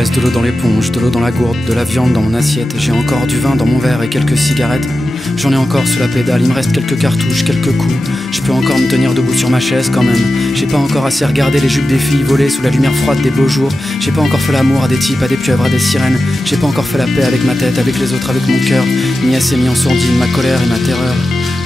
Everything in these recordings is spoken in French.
Reste de l'eau dans l'éponge, de l'eau dans la gourde, de la viande dans mon assiette. J'ai encore du vin dans mon verre et quelques cigarettes. J'en ai encore sous la pédale, il me reste quelques cartouches, quelques coups. Je peux encore me tenir debout sur ma chaise quand même. J'ai pas encore assez regardé les jupes des filles voler sous la lumière froide des beaux jours. J'ai pas encore fait l'amour à des types, à des pieuvres, à des sirènes. J'ai pas encore fait la paix avec ma tête, avec les autres, avec mon cœur. Ni assez mis en sourdine ma colère et ma terreur.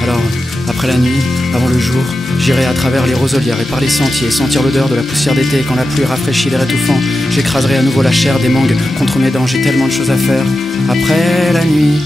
Alors, après la nuit, avant le jour, j'irai à travers les roselières et par les sentiers, sentir l'odeur de la poussière d'été quand la pluie rafraîchit l'air étouffant. J'écraserai à nouveau la chair des mangues contre mes dents, j'ai tellement de choses à faire. Après la nuit,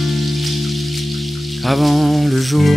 avant le jour,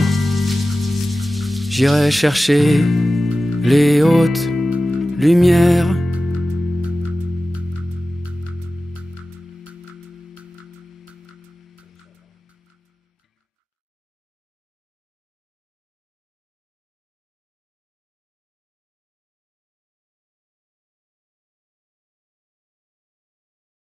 j'irai chercher les hautes lumières